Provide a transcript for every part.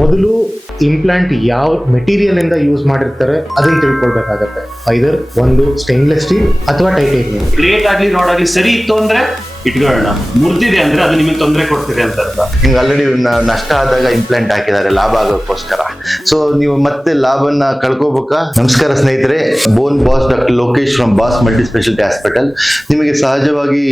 ಮೊದಲು ಇಂಪ್ಲಾಂಟ್ ಯಾವ ಮೆಟೀರಿಯಲ್ ಇಂದ ಯೂಸ್ ಮಾಡಿರ್ತಾರೆ ಅದನ್ನ ತಿಳ್ಕೊಳ್ಬೇಕಾಗತ್ತೆ. ಐದರ್ ಒಂದು ಸ್ಟೇನ್ಲೆಸ್ ಸ್ಟೀಲ್ ಅಥವಾ ಟೈಟೇನಿಯಂ ಪ್ಲೇಟ್ ಆಗ್ಲಿ ರಾಡ್ ಸರಿ ಇತ್ತು ಅಂದ್ರೆ ಇಟ್ಕೊಳ್ಳೋಣ. ಮುರಿದಿದೆ ಅಂದ್ರೆ ಅದು ನಿಮಗೆ ತೊಂದರೆ ಕೊಡ್ತಿದೆ ಅಂತ ಅರ್ಥ ನಿಮ್ಗೆ ಆಲ್ರೆಡಿ ನಷ್ಟ ಆದಾಗ ಇಂಪ್ಲಾಂಟ್ ಹಾಕಿದ್ದಾರೆ, ಲಾಭ ಆಗೋಕ್ಕೋಸ್ಕರ. ಸೊ ನೀವು ಮತ್ತೆ ಲಾಭನ ಕಳ್ಕೋಬೇಕಾ? ನಮಸ್ಕಾರ ಸ್ನೇಹಿತರೆ, bone boss doctor Lokesh from boss multi speciality hospital ನಿಮಗೆ ಸಹಜವಾಗಿ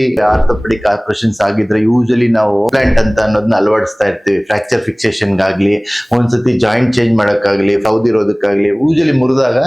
ಆರ್ಥೋಪೆಡಿಕ್ ಆಪರೇಷನ್ಸ್ ಆಗಿದ್ರೆ ಯೂಶಲಿ ನಾವು ಇಂಪ್ಲಾಂಟ್ ಅಂತ ಅನ್ನೋದನ್ನ ಅಳವಡಿಸ್ತಾ ಇರ್ತೀವಿ. ಫ್ರಾಕ್ಚರ್ ಫಿಕ್ಸೇಷನ್ ಗಾಗ್ಲಿ ಒಂದ್ಸತಿ ಜಾಯಿಂಟ್ ಚೇಂಜ್ ಮಾಡಕ್ಕಾಗ್ಲಿ ಸೌದಿರೋದಕ್ಕಾಗ್ಲಿ ಯೂಶಲಿ ಮುರಿದಾಗ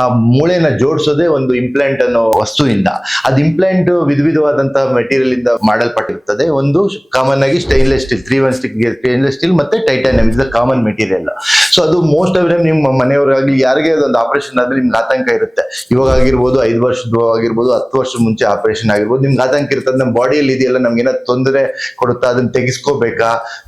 ಆ ಮೂಳೆನ ಜೋಡಿಸೋದೇ ಒಂದು ಇಂಪ್ಲಾಂಟ್ ಅನ್ನೋ ವಸ್ತುವಿಂದ. ಅದು ಇಂಪ್ಲಾಂಟ್ ವಿಧ ವಿಧವಾದಂತಹ ಮೆಟೀರಿಯಲ್ ಇಂದ ಮಾಡಲ್ಪಟ್ಟಿರ್ತದೆ. ಒಂದು ಕಾಮನ್ ಆಗಿ ಸ್ಟೈನ್ಲೆಸ್ ಸ್ಟೀಲ್ ತ್ರೀ ಒನ್ ಸ್ಟಿಕ್ ಸ್ಟೈನ್ಲೆಸ್ ಸ್ಟೀಲ್ ಮತ್ತೆ titanium is the common material so ಅದು ಮೋಸ್ಟ್ ಆಫ್ ಟೈಮ್ ನಿಮ್ಮ ಮನೆಯವರಾಗಲಿ, ಯಾರಿಗೆ ಅದೊಂದು ಆಪರೇಷನ್ ಆದ್ರೆ ನಿಮ್ಗೆ ಆತಂಕ ಇರುತ್ತೆ. ಇವಾಗ ಆಗಿರ್ಬೋದು ಐದು ವರ್ಷದ ಆಗಿರ್ಬೋದು, ಹತ್ತು ವರ್ಷ ಮುಂಚೆ ಆಪರೇಷನ್ ಆಗಿರ್ಬೋದು, ನಿಮ್ಗೆ ಆತಂಕ ಇರ್ತದೆ ನಮ್ಮ ಬಾಡಿಯಲ್ಲಿ ಇದೆಯಲ್ಲ, ನಮ್ಗೆ ಏನೋ ತೊಂದರೆ ಕೊಡುತ್ತಾ, ಅದನ್ನ ತೆಗಿಸ್ಕೋಬೇಕಾ?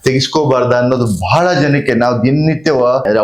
ತೆಗೆಸ್ಕೋಬಾರ್ದಾ ಅನ್ನೋದು ಬಹಳ ಜನಕ್ಕೆ ನಾವು ದಿನನಿತ್ಯ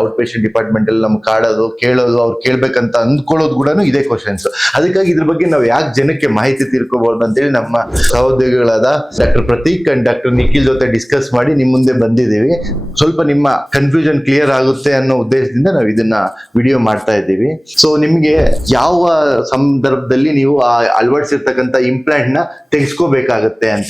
ಔಟ್ ಪೇಷಂಟ್ ಡಿಪಾರ್ಟ್ಮೆಂಟ್ ಅಲ್ಲಿ ನಮ್ಗೆ ಕಾಡೋದು, ಕೇಳೋದು, ಅವ್ರು ಕೇಳ್ಬೇಕಂತ ಅಂದ್ಕೊಳ್ಳೋದು ಕೂಡ ಇದೇ ಕ್ವಶನ್ಸ್ ಅದಕ್ಕಾಗಿ ಇದ್ರ ಬಗ್ಗೆ ನಾವು ಯಾಕೆ ಜನಕ್ಕೆ ಮಾಹಿತಿ ತಿಳ್ಕೊಬಹುದು ಅಂತೇಳಿ ನಮ್ಮ ಸಹೋದ್ಯೋಗಿಗಳಾದ doctor Prateek and doctor Nikhil ಜೊತೆ ಡಿಸ್ಕಸ್ ಮಾಡಿ ನಿಮ್ಮ ಮುಂದೆ ಬಂದಿದ್ದೀವಿ. ಸ್ವಲ್ಪ ನಿಮ್ಮ ಕನ್ಫ್ಯೂಷನ್ ಕ್ಲಿಯರ್ ಆಗುತ್ತೆ ಅನ್ನೋ ಉದ್ದೇಶದಿಂದ ನಾವು ಇದನ್ನ ವಿಡಿಯೋ ಮಾಡ್ತಾ ಇದ್ದೀವಿ. ಸೊ ನಿಮ್ಗೆ ಯಾವ ಸಂದರ್ಭದಲ್ಲಿ ನೀವು ಆ ಅಳವಡಿಸಿರ್ತಕ್ಕಂಥ ಇಂಪ್ಲಾಂಟ್ನ ತೆಗೆಸ್ಕೋಬೇಕಾಗತ್ತೆ ಅಂತ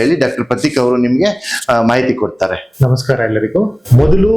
ಹೇಳಿ ಡಾಕ್ಟರ್ ಪ್ರತೀಕ್ ಅವರು ನಿಮ್ಗೆ ಮಾಹಿತಿ ಕೊಡ್ತಾರೆ. ನಮಸ್ಕಾರ ಎಲ್ಲರಿಗೂ. ಮೊದಲು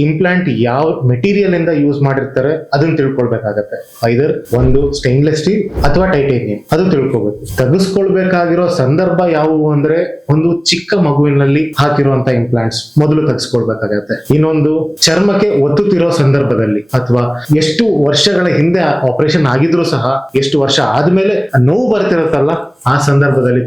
ಇಂಪ್ಲಾಂಟ್ ಯಾವ ಮೆಟೀರಿಯಲ್ ಇಂದ ಯೂಸ್ ಮಾಡಿರ್ತಾರೆ, ಅದನ್ನ ತಿಳ್ಕೊಳ್ಬೇಕಾಗತ್ತೆ. ಐದರ್ ಒಂದು ಸ್ಟೇನ್ಲೆಸ್ ಸ್ಟೀಲ್ ಅಥವಾ ಟೈಟೇನಿಯಂ ಅದು ತಿಳ್ಕೊಬೇಕು. ತೆಗೆಸ್ಕೊಳ್ಬೇಕಾಗಿರೋ ಸಂದರ್ಭ ಯಾವುವು ಅಂದ್ರೆ, ಒಂದು ಚಿಕ್ಕ ಮಗುವಿನಲ್ಲಿ ಹಾಕಿರುವಂತ ಇಂಪ್ಲಾಂಟ್ಸ್ ಮೊದಲು ತೆಗೆಸ್ಕೊಳ್ಬೇಕಾಗತ್ತೆ. ಇನ್ನೊಂದು ಚರ್ಮಕ್ಕೆ ಒತ್ತುತ್ತಿರೋ ಸಂದರ್ಭದಲ್ಲಿ ಅಥವಾ ಎಷ್ಟು ವರ್ಷಗಳ ಹಿಂದೆ ಆಪರೇಷನ್ ಆಗಿದ್ರು ಸಹ, ಎಷ್ಟು ವರ್ಷ ಆದ್ಮೇಲೆ ನೋವು ಬರ್ತಿರುತ್ತಲ್ಲ ಆ ಸಂದರ್ಭದಲ್ಲಿ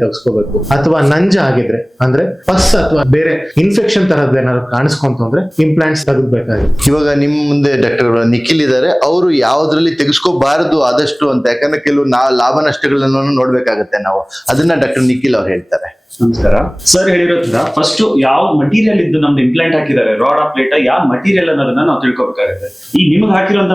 ತಗ್ಸ್ಕೋಬೇಕು. ಅಥವಾ ನಂಜ ಆಗಿದ್ರೆ, ಅಂದ್ರೆ ಪಸ್ ಅಥವಾ ಬೇರೆ ಇನ್ಫೆಕ್ಷನ್ ತರದ್ ಏನಾದ್ರು ಕಾಣಿಸ್ಕೊಂತು ಅಂದ್ರೆ ಇಂಪ್ಲಾಂಟ್ಸ್ ತೆಗೆದ್ಬೇಕಾಗುತ್ತೆ. ಇವಾಗ ನಿಮ್ ಮುಂದೆ ಡಾಕ್ಟರ್ ನಿಖಿಲ್ ಇದ್ದಾರೆ ಅವರು ಯಾವ್ದ್ರಲ್ಲಿ ತೆಗೆಸ್ಕೋಬಾರದು ಆದಷ್ಟು ಅಂತ, ಯಾಕಂದ್ರೆ ಕೆಲವು ನಾ ಲಾಭ ನಷ್ಟಗಳನ್ನ ನೋಡ್ಬೇಕಾಗತ್ತೆ ನಾವು. ಅದನ್ನ ಡಾಕ್ಟರ್ ನಿಖಿಲ್ ಅವ್ರು ಹೇಳ್ತಾರೆ. ನಮಸ್ಕಾರ. ಸರ್ ಹೇಳಿರೋ ತರ ಫಸ್ಟ್ ಯಾವ ಮಟೀರಿಯಲ್ ಇದ್ದು ನಮ್ದು ಇಂಪ್ಲಾಂಟ್ ಹಾಕಿದ್ದಾರೆ? ರಾಡ್ ಆ ಪ್ಲೇಟ್ ಯಾವ ಮಟೀರಿಯಲ್ ಅನ್ನೋದನ್ನ ನಾವು ತಿಳ್ಕೊಬೇಕಾಗುತ್ತೆ. ಈ ನಿಮ್ಗೆ ಹಾಕಿರುವಂತ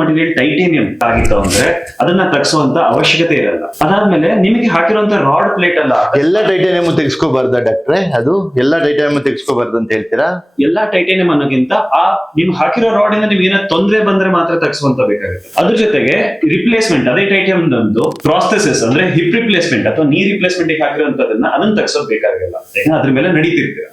ಮಟೀರಿಯಲ್ ಟೈಟೇನಿಯಂ ಆಗಿತ್ತು ಅಂದ್ರೆ ಅದನ್ನ ತಗ್ಸುವಂತ ಅವಶ್ಯಕತೆ ಇರಲ್ಲ. ಅದಾದ್ಮೇಲೆ ನಿಮಗೆ ಹಾಕಿರುವಂತ ರಾಡ್ ಪ್ಲೇಟ್ ಅಲ್ಲ. ಎಲ್ಲ ಟೈಟೇನಿಯಂ ತೆಗೆಸ್ಕೋಬಾರ್ದ ಡಾಕ್ಟ್ರೆ ಅದು ಎಲ್ಲ ಟೈಟೇನಿಯಂ ತೆಗೆಸ್ಕೋಬಾರ್ದು ಅಂತ ಹೇಳ್ತೀರಾ? ಎಲ್ಲಾ ಟೈಟೇನಿಯಂ ಅನ್ನೋಕ್ಕಿಂತ ಆ ನಿಮ್ಗೆ ಹಾಕಿರೋ ರಾಡ್ ಇಂದ ನಿಮ್ಗೆ ಏನೋ ತೊಂದರೆ ಬಂದ್ರೆ ಮಾತ್ರ ತಗ್ಸುವಂತ ಬೇಕಾಗುತ್ತೆ. ಅದ್ರ ಜೊತೆಗೆ ರಿಪ್ಲೇಸ್ಮೆಂಟ್ ಅದೇ ಟೈಟೇನಿಯಂ ಒಂದು ಪ್ರಾಸೆಸಸ್ ಅಂದ್ರೆ ಹಿಪ್ ರಿಪ್ಲೇಸ್ಮೆಂಟ್ ಅಥವಾ ನೀ ರಿಪ್ಲೇಸ್ಮೆಂಟ್ ಹಾಕಿರುವಂತದನ್ನ ಅದನ್ನ ತಗ್ಸೋದ್ ಬೇಕಾಗಿಲ್ಲ. ಅದ್ರ ಮೇಲೆ ನಡೀತಿರ್ತೀರ.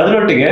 ಅದರೊಟ್ಟಿಗೆ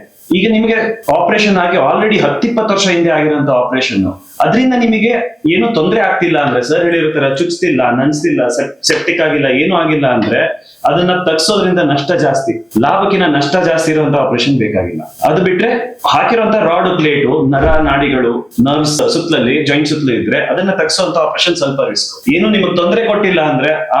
ಈಗ ನಿಮಗೆ ಆಪರೇಷನ್ ಆಗಿ ಆಲ್ರೆಡಿ ಹತ್ತಿಪ್ಪತ್ತು ವರ್ಷ ಹಿಂದೆ ಆಗಿರೋಂಥ ಆಪರೇಷನ್ ಅದರಿಂದ ನಿಮಗೆ ಏನು ತೊಂದರೆ ಆಗ್ತಿಲ್ಲ ಅಂದ್ರೆ ಸರ್ ಹೇಳಿರ್ತಾರೆ ಚುಚ್ತಿಲ್ಲ ನನ್ಸ್ತಿಲ್ಲ ಸೆಪ್ಟಿಕ್ ಆಗಿಲ್ಲ, ಏನು ಆಗಿಲ್ಲ ಅಂದ್ರೆ ಅದನ್ನ ತಗ್ಸೋದ್ರಿಂದ ನಷ್ಟ ಜಾಸ್ತಿ. ಲಾಭಕ್ಕಿಂತ ನಷ್ಟ ಜಾಸ್ತಿ ಇರುವಂತ ಆಪರೇಷನ್ ಬೇಕಾಗಿಲ್ಲ. ಅದು ಬಿಟ್ರೆ ಹಾಕಿರುವಂತ ರಾಡ್ ಪ್ಲೇಟು ನರ, ನಾಡಿಗಳು ನರ್ವ್ಸ್ ಸುತ್ತಲಲ್ಲಿ ಜಾಯಿಂಟ್ ಸುತ್ತಲೂ ಇದ್ರೆ ಅದನ್ನ ತಗ್ಸೋಂತ ಆಪರೇಷನ್ ಸ್ವಲ್ಪ ರಿಸ್ಕ್ ಏನು ನಿಮಗೆ ತೊಂದರೆ ಕೊಟ್ಟಿಲ್ಲ ಅಂದ್ರೆ ಆ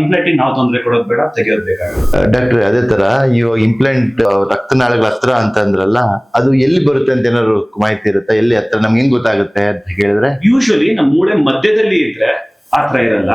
ಇಂಪ್ಲಾಂಟ್ ನಾವು ತೊಂದರೆ ಕೊಡೋದು ಬೇಡ, ತೆಗೆಯೋದು ಬೇಕಾಗುತ್ತೆ ಡಾಕ್ಟರ್ ಅದೇ ತರ, ಇವಾಗ ಇಂಪ್ಲಾಂಟ್ ರಕ್ತನಾಳಗಳ ಹತ್ರ ಅಂತಂದ್ರಲ್ಲ, ಅದು ಎಲ್ಲಿ ಬರುತ್ತೆ ಅಂತ ಏನಾದ್ರು ಮಾಹಿತಿ ಇರುತ್ತಾ? ಎಲ್ಲಿ ಹತ್ರ? ನಮ್ಗೆ ಹೆಂಗ್ ಗೊತ್ತಾಗುತ್ತೆ ಅಂತ ಹೇಳಿದ್ರೆ ಯೂಶಲಿ ನಮ್ಮ ಮೂಳೆ ಮಧ್ಯದಲ್ಲಿ ಇದ್ರೆ ಆತರ ಇರಲ್ಲ.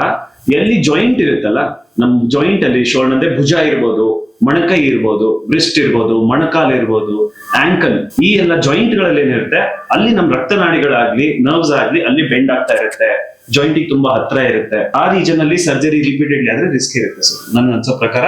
ಎಲ್ಲಿ ಜಾಯಿಂಟ್ ಇರುತ್ತಲ್ಲ ನಮ್ ಜಾಯಿಂಟ್ ಅಲ್ಲಿ ಶೋಲ್ಡರ್ ಅಂದ್ರೆ ಭುಜ ಇರ್ಬೋದು ಮಣಕೈ ಇರ್ಬೋದು ಬ್ರಿಸ್ಟ್ ಇರ್ಬೋದು ಮೊಣಕಾಲ್ ಇರ್ಬೋದು ಆಂಕಲ್ ಈ ಎಲ್ಲ ಜಾಯಿಂಟ್ಗಳಲ್ಲಿ ಏನಿರುತ್ತೆ ಅಲ್ಲಿ ನಮ್ ರಕ್ತನಾಡಿಗಳಾಗ್ಲಿ ನರ್ವ್ಸ್ ಆಗ್ಲಿ ಅಲ್ಲಿ ಬೆಂಡ್ ಆಗ್ತಾ ಇರುತ್ತೆ. ಜಾಯಿಂಟ್ ತುಂಬಾ ಹತ್ರ ಇರುತ್ತೆ. ಆ ರೀಜನ್ ಅಲ್ಲಿ ಸರ್ಜರಿ ರಿಪೀಟೆಡ್ಲಿ ಆದ್ರೆ ರಿಸ್ಕ್ ಇರುತ್ತೆ ಸರ್. ನನ್ನ ಅನ್ಸೋ ಪ್ರಕಾರ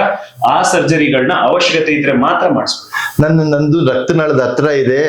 ಆ ಸರ್ಜರಿಗಳನ್ನ ಅವಶ್ಯಕತೆ ಇದ್ರೆ ಮಾತ್ರ ಮಾಡಿಸ್ಬೇಕು. ನನ್ನ ನಂದು ರಕ್ತನಾಳದ ಹತ್ರ ಇದೆ.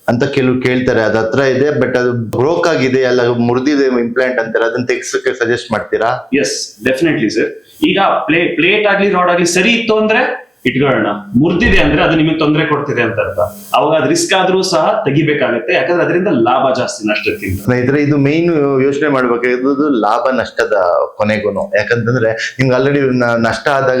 ಅಂತ ಕೆಲವು ಕೇಳ್ತಾರೆ, ಅದ ಹತ್ರ ಇದೆ ಬಟ್ ಅದು ಬ್ರೋಕ್ ಆಗಿದೆ ಅಲ್ಲ ಮುರಿದಿದೆ ಇಂಪ್ಲಾಂಟ್ ಅಂತಾರೆ, ಅದನ್ನ ತೆಗ್ಸಕ್ಕೆ ಸಜೆಸ್ಟ್ ಮಾಡ್ತೀರಾ? ಎಸ್ ಡೆಫಿನೆಟ್ಲಿ ಸರ್ ಈಗ ಪ್ಲೇ ಪ್ಲೇಟ್ ಆಗ್ಲಿ ರಾಡ್ ಆಗ್ಲಿ ಸರಿ ಇತ್ತು ಅಂದ್ರೆ ಇಟ್ಕೊಳ್ಳೋಣ. ಮುರಿದಿದೆ ಅಂದ್ರೆ ಅದು ನಿಮಗೆ ತೊಂದರೆ ಕೊಡ್ತಿದೆ ಅಂತ ಅರ್ಥ ಅವಾಗ ಅದು ರಿಸ್ಕ್ ಆದ್ರೂ ಸಹ ತೆಗಿಬೇಕಾಗುತ್ತೆ, ಯಾಕಂದ್ರೆ ಅದರಿಂದ ಲಾಭ ಜಾಸ್ತಿ ನಷ್ಟಕ್ಕಿಂತ. ಸ್ನೇಹಿತರೆ, ಇದು ಮೇನ್ ಯೋಚನೆ ಮಾಡ್ಬೇಕಾಗಿರೋದು ಲಾಭ ನಷ್ಟದ ಕೊನೆಗೂನು. ಯಾಕಂತಂದ್ರೆ ನಿಮ್ಗೆ ಆಲ್ರೆಡಿ ನಷ್ಟ ಆದಾಗ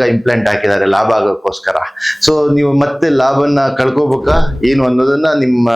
ಇಂಪ್ಲಾಂಟ್ ಹಾಕಿದ್ದಾರೆ, ಲಾಭ ಆಗೋಕ್ಕೋಸ್ಕರ. ಸೊ ನೀವು ಮತ್ತೆ ಲಾಭನ ಕಳ್ಕೋಬೇಕಾ? ಏನು ಅನ್ನೋದನ್ನ ನಿಮ್ಮ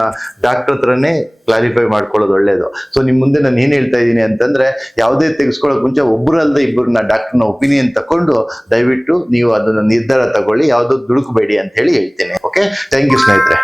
ಡಾಕ್ಟರ್ ಹತ್ರನೇ ಕ್ಲಾರಿಫೈ ಮಾಡ್ಕೊಳ್ಳೋದು ಒಳ್ಳೇದು. ಸೊ ನಿಮ್ ಮುಂದೆ ನಾನು ಏನ್ ಹೇಳ್ತಾ ಇದ್ದೀನಿ ಅಂತಂದ್ರೆ, ಯಾವುದೇ ತೆಗೆಸ್ಕೊಳ್ಳೋಕೆ ಮುಂಚೆ ಒಬ್ರು ಅಲ್ಲದೆ ಇಬ್ಬರನ್ನ ಡಾಕ್ಟರ್ನ ಒಪಿನಿಯನ್ ತಕೊಂಡು ದಯವಿಟ್ಟು ನೀವು ಅದನ್ನ ನಿರ್ಧಾರ ತಗೊಳ್ಳಿ. ಯಾವುದೋ ದುಡುಕಬೇಡಿ ಅಂತ ಹೇಳಿ ಹೇಳ್ತೇನೆ. ಓಕೆ ಥ್ಯಾಂಕ್ ಯು ಸ್ನೇಹಿತರೆ.